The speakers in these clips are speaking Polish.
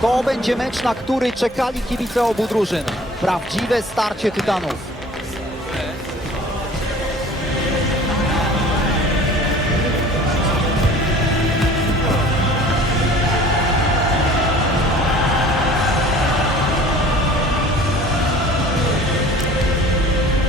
To będzie mecz, na który czekali kibice obu drużyn. Prawdziwe starcie tytanów.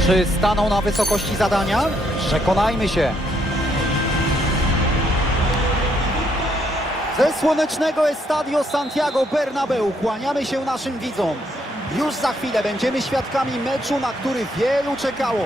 Czy staną na wysokości zadania? Przekonajmy się. Ze słonecznego Estadio Santiago Bernabeu kłaniamy się naszym widzom. Już za chwilę będziemy świadkami meczu, na który wielu czekało.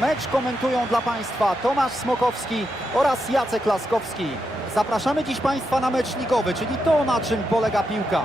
Mecz komentują dla Państwa Tomasz Smokowski oraz Jacek Laskowski. Zapraszamy dziś Państwa na mecz ligowy, czyli to, na czym polega piłka.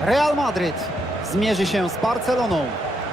Real Madryt zmierzy się z Barceloną.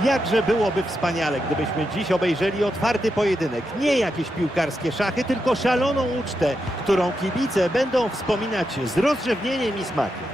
Jakże byłoby wspaniale, gdybyśmy dziś obejrzeli otwarty pojedynek. Nie jakieś piłkarskie szachy, tylko szaloną ucztę, którą kibice będą wspominać z rozrzewnieniem i smakiem.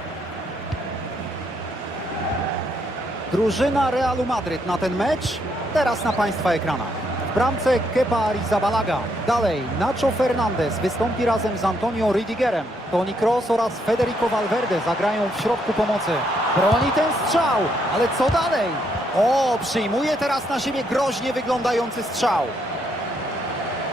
Drużyna Realu Madryt na ten mecz teraz na Państwa ekranach. W bramce Kepa Arrizabalaga. Dalej Nacho Fernandez wystąpi razem z Antonio Ridigerem. Toni Kroos oraz Federico Valverde zagrają w środku pomocy. Broni ten strzał, ale co dalej? O, przyjmuje teraz na siebie groźnie wyglądający strzał.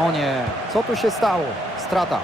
O nie, co tu się stało? Strata.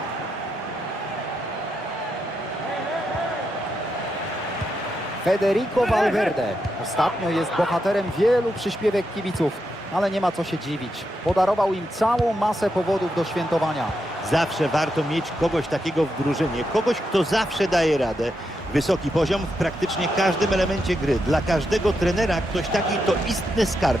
Federico Valverde. Ostatnio jest bohaterem wielu przyśpiewek kibiców, ale nie ma co się dziwić. Podarował im całą masę powodów do świętowania. Zawsze warto mieć kogoś takiego w drużynie, kogoś, kto zawsze daje radę. Wysoki poziom w praktycznie każdym elemencie gry. Dla każdego trenera ktoś taki to istny skarb.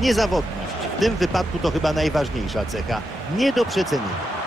Niezawodność. W tym wypadku to chyba najważniejsza cecha. Nie do przecenienia.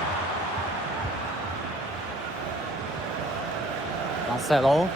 Cancelo.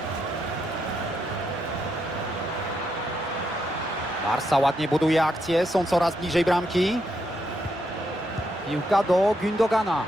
Barca ładnie buduje akcję, są coraz bliżej bramki. Piłka do Gündogana.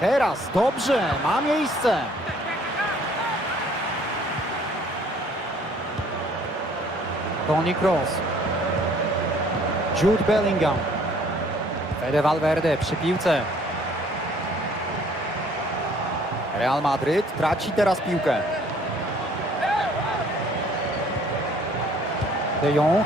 Teraz dobrze, ma miejsce. Toni Kroos. Jude Bellingham. Fede Valverde przy piłce. Real Madryt traci teraz piłkę. De Jong.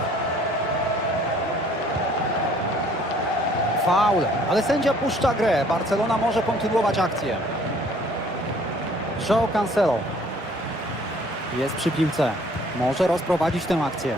Faul, ale sędzia puszcza grę. Barcelona może kontynuować akcję. João Cancelo. Jest przy piłce. Może rozprowadzić tę akcję.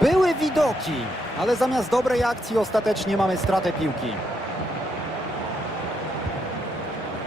Były widoki, ale zamiast dobrej akcji ostatecznie mamy stratę piłki.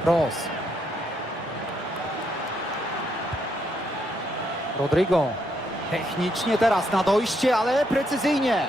Kroos. Rodrigo. Technicznie teraz na dojście, ale precyzyjnie.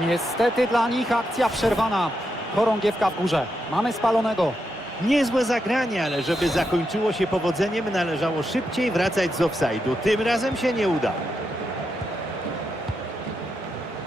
Niestety dla nich akcja przerwana. Chorągiewka w górze. Mamy spalonego. Niezłe zagranie, ale żeby zakończyło się powodzeniem, należało szybciej wracać z offside'u. Tym razem się nie udało.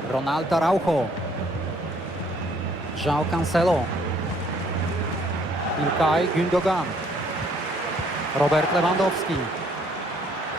Ronaldo Araujo. João Cancelo. Ilkay Gündogan. Robert Lewandowski.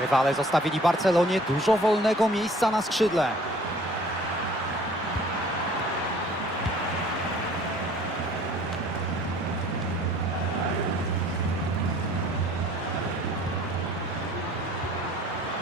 Rywale zostawili Barcelonie dużo wolnego miejsca na skrzydle.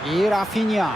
I Rafinha.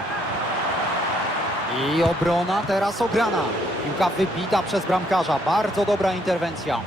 I obrona teraz ograna. Piłka wybita przez bramkarza. Bardzo dobra interwencja.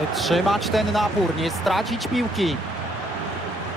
Wytrzymać ten napór, nie stracić piłki.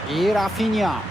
I Rafinha.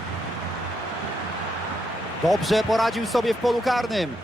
Dobrze poradził sobie w polu karnym.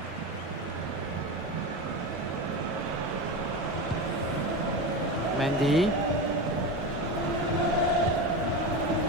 Mendy.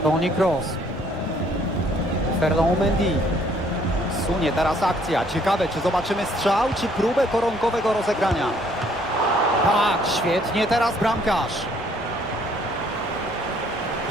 Toni Kroos. Ferland Mendy. Sunie teraz akcja. Ciekawe, czy zobaczymy strzał, czy próbę koronkowego rozegrania. Tak, świetnie teraz bramkarz.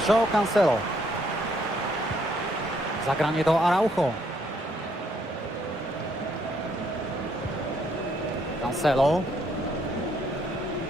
João Cancelo. Zagranie do Araujo. Cancelo.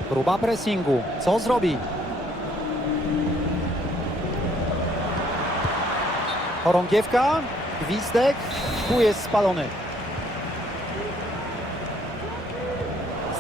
Próba pressingu. Co zrobi? Chorągiewka. Gwizdek. Tu jest spalony.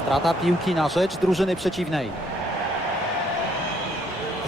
Strata piłki na rzecz drużyny przeciwnej.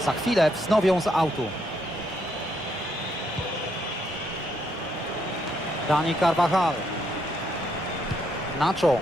Za chwilę wznowią z autu. Dani Carvajal. Nacho.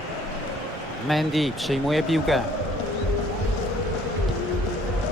Mendy przyjmuje piłkę.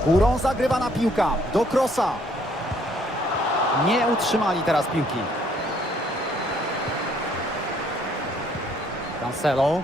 Górą zagrywana piłka do Krosa. Nie utrzymali teraz piłki. Cancelo.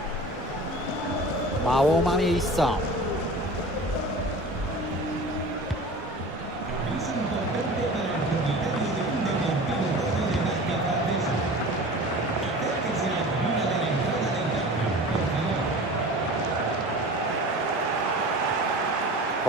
Mało ma miejsca.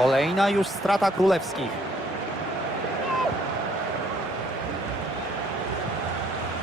Kolejna już strata królewskich.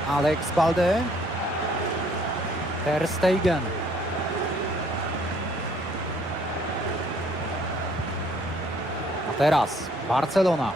Alex Balde. Ter Stegen. A teraz Barcelona.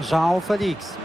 João Felix.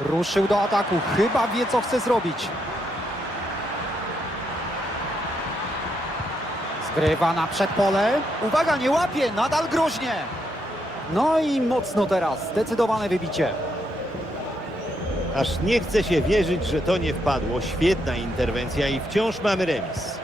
Ruszył do ataku. Chyba wie, co chce zrobić. Zgrywa na przedpole. Uwaga, nie łapie, nadal groźnie. No i mocno teraz, zdecydowane wybicie. Aż nie chce się wierzyć, że to nie wpadło. Świetna interwencja i wciąż mamy remis.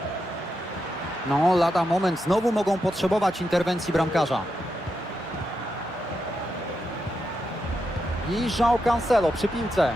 No, lada moment, znowu mogą potrzebować interwencji bramkarza. I João Cancelo przy piłce.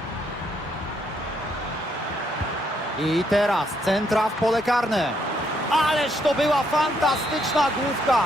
I teraz centra w pole karne. Ależ to była fantastyczna główka.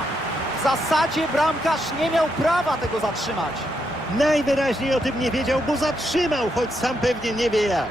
W zasadzie bramkarz nie miał prawa tego zatrzymać. Najwyraźniej o tym nie wiedział, bo zatrzymał, choć sam pewnie nie wie jak.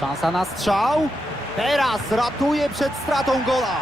Szansa na strzał. Teraz ratuje przed stratą gola.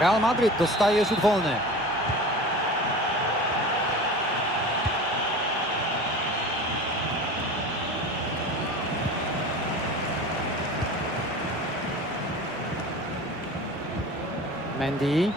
Real Madryt dostaje rzut wolny. Mendy.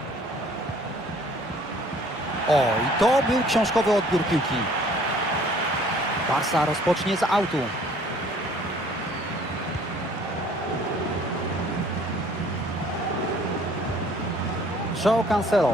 O, i to był książkowy odbiór piłki. Barca rozpocznie z autu. João Cancelo.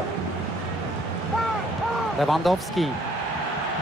Lewandowski.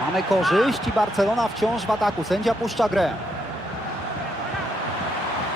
Mamy korzyść i Barcelona wciąż w ataku. Sędzia puszcza grę.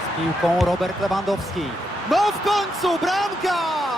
Z piłką Robert Lewandowski. No w końcu bramka!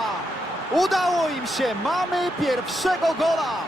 Udało im się. Mamy pierwszego gola.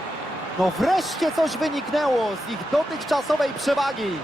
No wreszcie coś wyniknęło z ich dotychczasowej przewagi.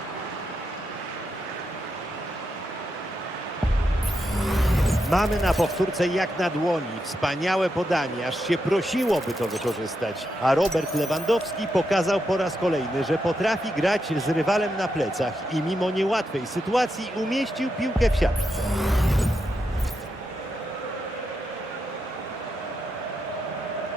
Mamy na powtórce jak na dłoni. Wspaniałe podanie, aż się prosiło, by to wykorzystać. A Robert Lewandowski pokazał po raz kolejny, że potrafi grać z rywalem na plecach i mimo niełatwej sytuacji umieścił piłkę w siatce.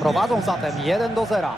Prowadzą zatem 1 do 0.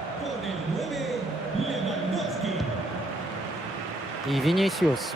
I Vinicius.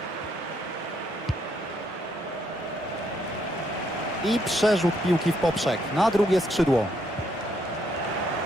I przerzut piłki w poprzek na drugie skrzydło.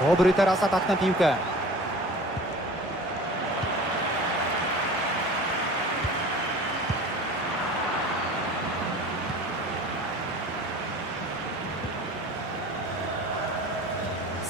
Dobry teraz atak na piłkę.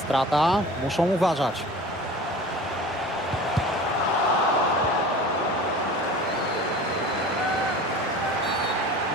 Strata, muszą uważać.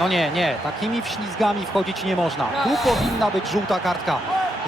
No nie, nie, takimi wślizgami wchodzić nie można. Tu powinna być żółta kartka.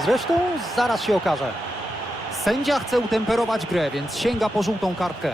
Zresztą zaraz się okaże. Sędzia chce utemperować grę, więc sięga po żółtą kartkę.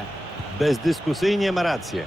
Bezdyskusyjnie ma rację.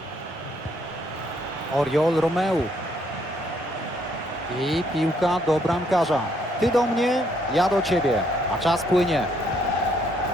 Oriol Romeu. I piłka do bramkarza. Ty do mnie, ja do ciebie. A czas płynie.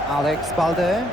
Alex Balde.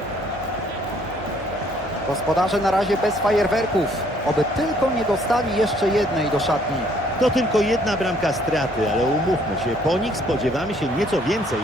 Gospodarze na razie bez fajerwerków. Oby tylko nie dostali jeszcze jednej do szatni. To tylko jedna bramka straty, ale umówmy się, po nich spodziewamy się nieco więcej.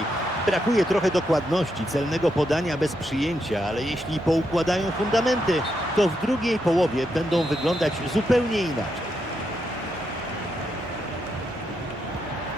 Brakuje trochę dokładności, celnego podania bez przyjęcia, ale jeśli poukładają fundamenty, to w drugiej połowie będą wyglądać zupełnie inaczej.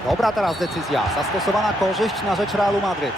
Dobra teraz decyzja. Zastosowana korzyść na rzecz Realu Madryt.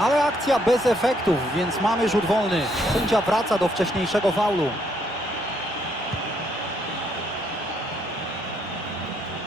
Ale akcja bez efektów, więc mamy rzut wolny. Sędzia wraca do wcześniejszego faulu.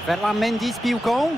Ferland Mendy z piłką.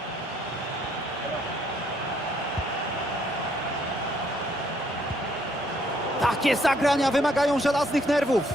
Takie zagrania wymagają żelaznych nerwów.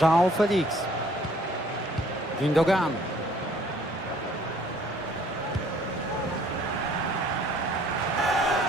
João Felix. Gundogan.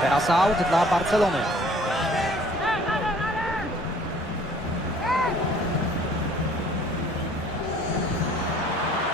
Teraz aut dla Barcelony.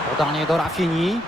Podanie do Rafini.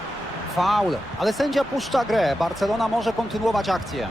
Faul, ale sędzia puszcza grę. Barcelona może kontynuować akcję.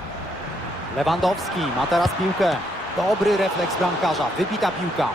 Lewandowski ma teraz piłkę. Dobry refleks bramkarza. Wybita piłka.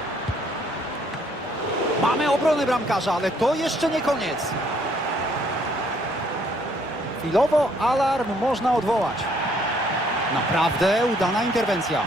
Mamy obronę bramkarza, ale to jeszcze nie koniec. Chwilowo alarm można odwołać. Naprawdę udana interwencja.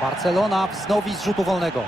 Barcelona wznowi z rzutu wolnego.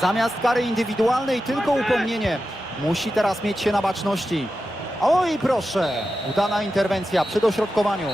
Zamiast kary indywidualnej tylko upomnienie. Musi teraz mieć się na baczności. Oj, proszę. Udana interwencja przy dośrodkowaniu.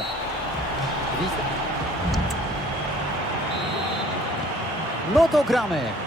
No to gramy.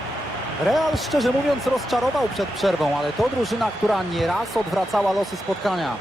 Real szczerze mówiąc rozczarował przed przerwą, ale to drużyna, która nieraz odwracała losy spotkania.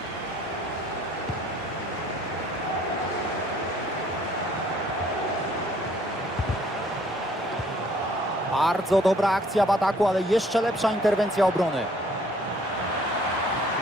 Bardzo dobra akcja w ataku, ale jeszcze lepsza interwencja obrony.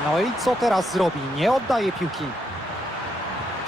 No i co teraz zrobi? Nie oddaje piłki.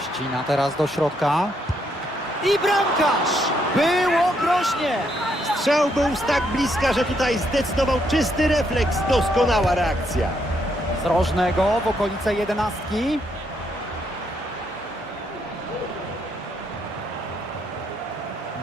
Ścina teraz do środka. I bramkarz! Było groźnie! Strzał był z tak bliska, że tutaj zdecydował czysty refleks. Doskonała reakcja. Z rożnego w okolice jedenastki.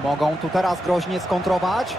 Mogą tu teraz groźnie skontrować.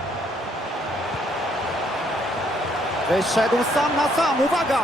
Wyszedł sam na sam, uwaga!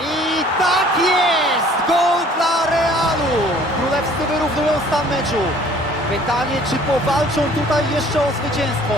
I tak jest! Gol dla Realu! Królewscy wyrównują stan meczu. Pytanie, czy powalczą tutaj jeszcze o zwycięstwo?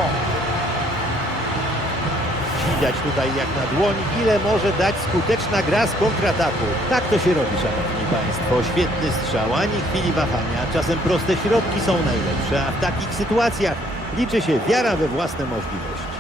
Widać tutaj jak na dłoni, ile może dać skuteczna gra z kontrataku. Tak to się robi, szanowni państwo. Świetny strzał, ani chwili wahania. Czasem proste środki są najlepsze, a w takich sytuacjach liczy się wiara we własne możliwości.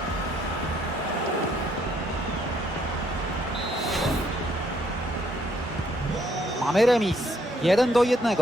Mamy remis. 1 do 1.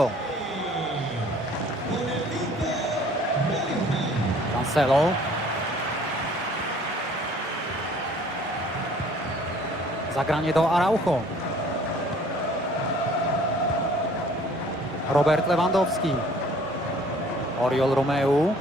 Cancelo. Zagranie do Araujo. Robert Lewandowski. Oriol Romeu.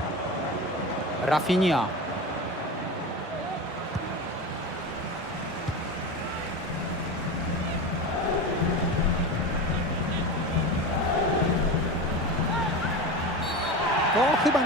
Rafinha.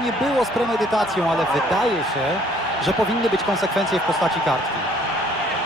Nie było z premedytacją, ale wydaje się, że powinny być konsekwencje w postaci kartki.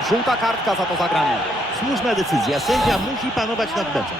Żółta kartka za to zagranie. Słuszna decyzja. Sędzia musi panować nad meczem.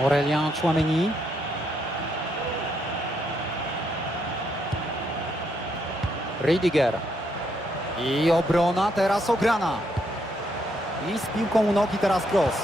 Aurelien Chouameni. Ridiger. I obrona teraz ograna. I z piłką u nogi teraz cross.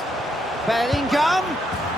Bellingham.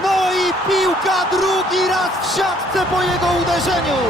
No i piłka drugi raz w siatce po jego uderzeniu.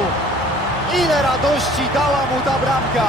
Ile radości dała mu ta bramka.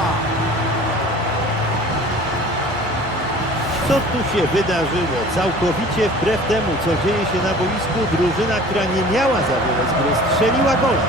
Co tu się wydarzyło? Całkowicie wbrew temu, co dzieje się na boisku, drużyna, która nie miała za wiele z strzeliła gola.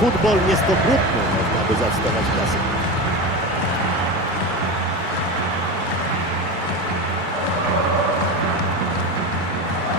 Futbol jest okrutny, można by zacytować klasyka.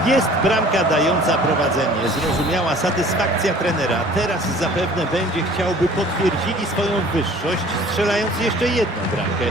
Jest bramka dająca prowadzenie, zrozumiała satysfakcja trenera. Teraz zapewne będzie chciałby potwierdzili swoją wyższość, strzelając jeszcze jedną bramkę.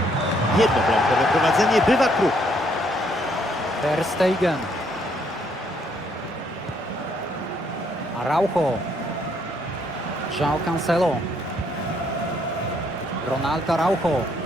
Jedno bramkowe prowadzenie bywa krótkie. Ter Stegen. Araujo. João Cancelo. Ronald Araujo.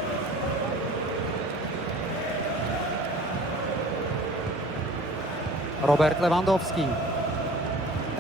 Robert Lewandowski.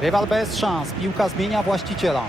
Rywal bez szans. Piłka zmienia właściciela.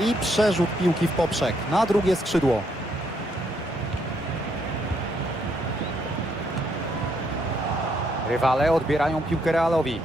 I przerzut piłki w poprzek na drugie skrzydło. Rywale odbierają piłkę Realowi.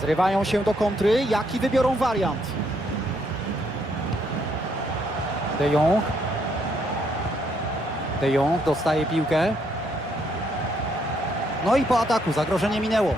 Zrywają się do kontry. Jaki wybiorą wariant? De Jong. De Jong dostaje piłkę. No i po ataku zagrożenie minęło.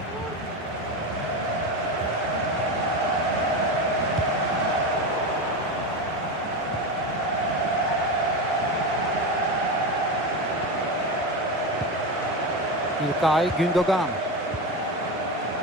Ilkay Gündogan.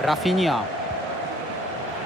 Rafinha.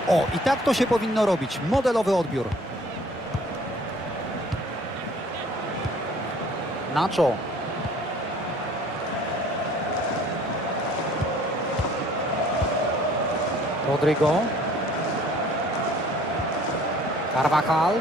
O, i tak to się powinno robić. Modelowy odbiór. Nacho. Rodrigo. Carvajal.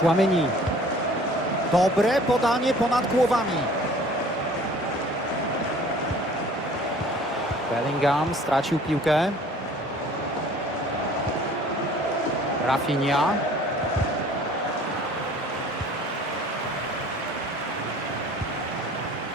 Szłameni. Dobre podanie ponad głowami. Bellingham stracił piłkę. Rafinha.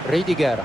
Ridiger.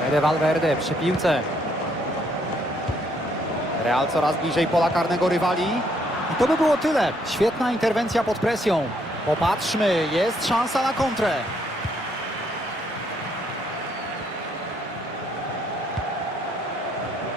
Fede Valverde przy piłce. Real coraz bliżej pola karnego rywali. I to by było tyle. Świetna interwencja pod presją. Popatrzmy, jest szansa na kontrę.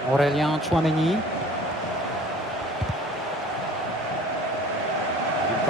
Aurelien Chouameni.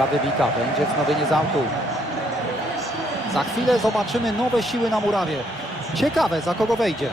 Piłka wybita, będzie wznowienie z autu. Za chwilę zobaczymy nowe siły na murawie. Ciekawe, za kogo wejdzie.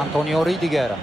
Antonio Ridiger.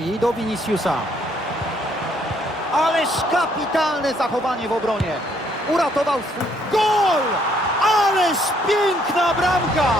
I do Viniciusa. Ależ kapitalne zachowanie w obronie. Uratował swój gol! Ależ piękna bramka!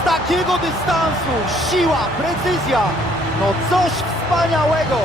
Z takiego dystansu siła, precyzja. No coś wspaniałego.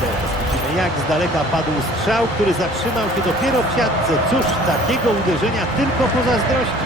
Teraz widzimy jak z daleka padł strzał, który zatrzymał się dopiero w siatce. Cóż, takiego uderzenia tylko pozazdrości.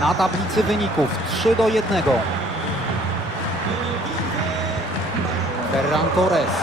Na tablicy wyników 3 do 1. Ferran Torres.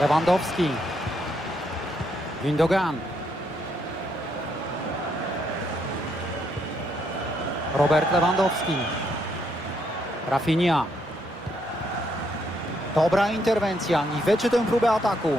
Lewandowski. Gündogan. Robert Lewandowski. Rafinha. Dobra interwencja. Niweczy tę próbę ataku.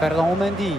Ferland Mendy.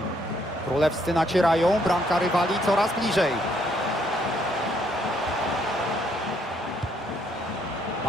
Królewscy nacierają, bramka rywali coraz bliżej.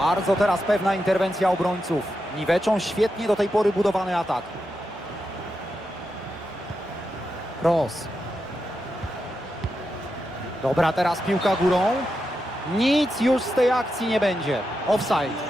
Bardzo teraz pewna interwencja obrońców. Niweczą świetnie do tej pory budowany atak. Cross. Dobra, teraz piłka górą. Nic już z tej akcji nie będzie. Offside.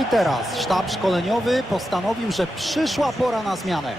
I teraz sztab szkoleniowy postanowił, że przyszła pora na zmianę.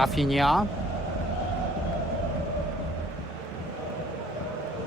Rafinha.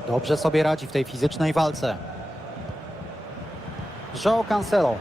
Dobrze sobie radzi w tej fizycznej walce. João Cancelo.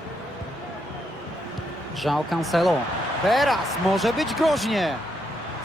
João Cancelo. Teraz może być groźnie.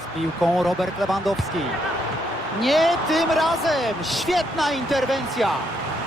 Z piłką Robert Lewandowski. Nie tym razem. Świetna interwencja.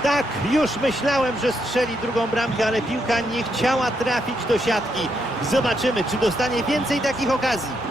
Tak, już myślałem, że strzeli drugą bramkę, ale piłka nie chciała trafić do siatki. Zobaczymy, czy dostanie więcej takich okazji.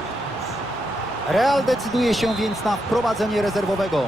Real decyduje się więc na wprowadzenie rezerwowego.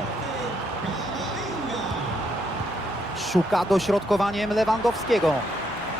Szuka dośrodkowaniem Lewandowskiego.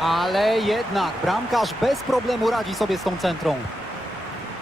Ale jednak bramkarz bez problemu radzi sobie z tą centrą.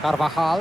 Carvajal.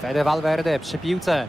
Fede Valverde przy piłce.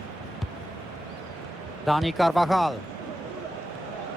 Dani Carvajal.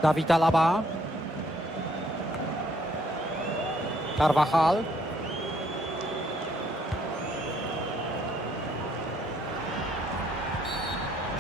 Dawid Alaba. Carvajal.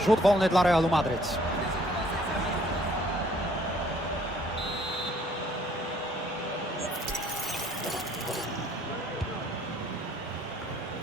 Rzut wolny dla Realu Madryt.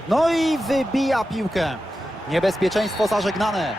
No i wybija piłkę. Niebezpieczeństwo zażegnane.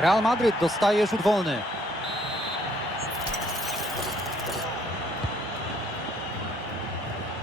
Real Madryt dostaje rzut wolny.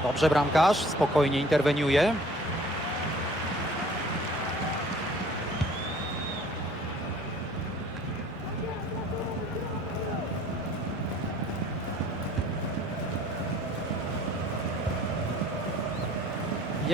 Dobrze bramkarz, spokojnie interweniuje.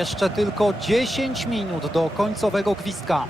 Jeszcze tylko 10 minut do końcowego gwizdka.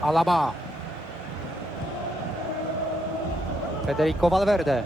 Alaba. Federico Valverde.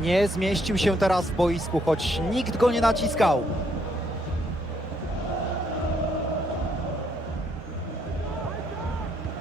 Nie zmieścił się teraz w boisku, choć nikt go nie naciskał.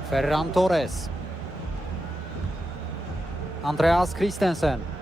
Ferran Torres. Andreas Christensen.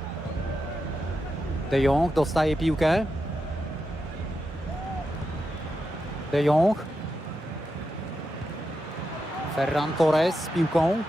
De Jong dostaje piłkę. De Jong. Ferran Torres z piłką.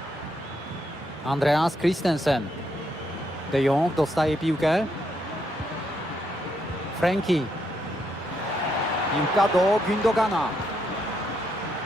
Andreas Christensen. De Jong dostaje piłkę. Frankie. Piłka do Gündogana.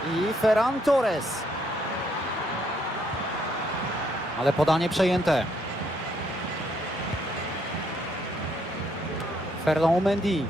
I Ferran Torres. Ale podanie przejęte. Ferland Mendy.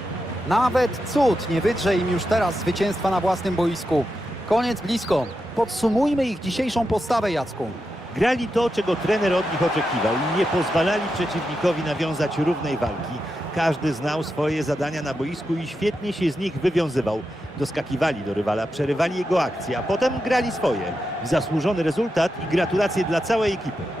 Nawet cud nie wydrze im już teraz zwycięstwa na własnym boisku. Koniec blisko. Podsumujmy ich dzisiejszą postawę, Jacku. Grali to, czego trener od nich oczekiwał i nie pozwalali przeciwnikowi nawiązać równej walki. Każdy znał swoje zadania na boisku i świetnie się z nich wywiązywał. Doskakiwali do rywala, przerywali jego akcje, a potem grali swoje. Zasłużony rezultat i gratulacje dla całej ekipy.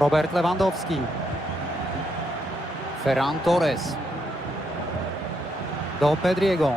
Robert Lewandowski. Ferran Torres. Do Pedriego.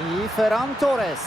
I Ferran Torres.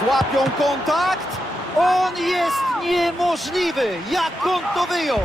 Złapią kontakt. On jest niemożliwy. Jak on to wyjął?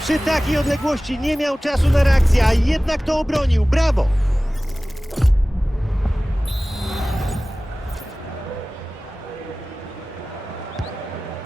Przy takiej odległości nie miał czasu na reakcję, a jednak to obronił. Brawo!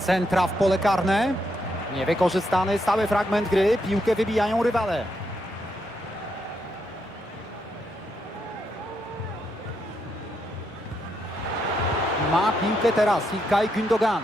Centra w pole karne. Niewykorzystany stały fragment gry. Piłkę wybijają rywale. Ma piłkę teraz Ilkay Gündogan.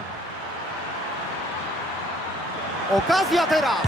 Okazja teraz!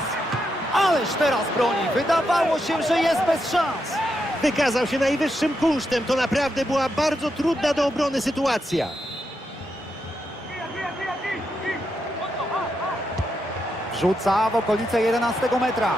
Ależ teraz broni. Wydawało się, że jest bez szans. Wykazał się najwyższym kunsztem. To naprawdę była bardzo trudna do obrony sytuacja. Wrzuca w okolice 11 metra.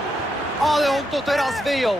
Ale on to teraz wyjął.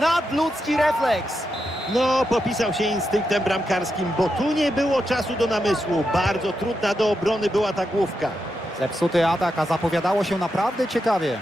Nadludzki refleks. No, popisał się instynktem bramkarskim, bo tu nie było czasu do namysłu. Bardzo trudna do obrony była ta główka. Zepsuty atak, a zapowiadało się naprawdę ciekawie.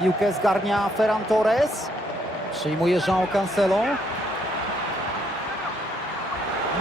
Piłkę zgarnia Ferran Torres. Przyjmuje Jean Cancelo.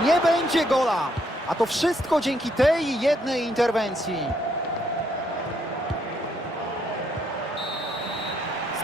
Nie będzie gola. A to wszystko dzięki tej jednej interwencji.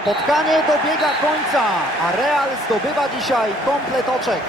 Spotkanie dobiega końca, a Real zdobywa dzisiaj komplet oczek.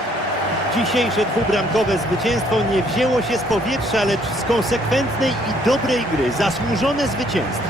Dzisiejsze dwubramkowe zwycięstwo nie wzięło się z powietrza, lecz z konsekwentnej i dobrej gry. Zasłużone zwycięstwo.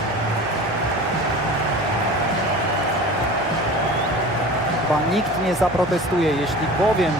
Chyba nikt nie zaprotestuje, jeśli powiem,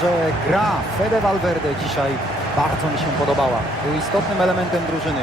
że gra Fede Valverde dzisiaj bardzo mi się podobała. Był istotnym elementem drużyny.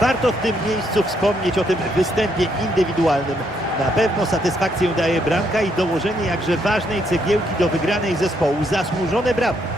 Warto w tym miejscu wspomnieć o tym występie indywidualnym. Na pewno satysfakcję daje bramka i dołożenie jakże ważnej cegiełki do wygranej zespołu. Zasłużone brawo.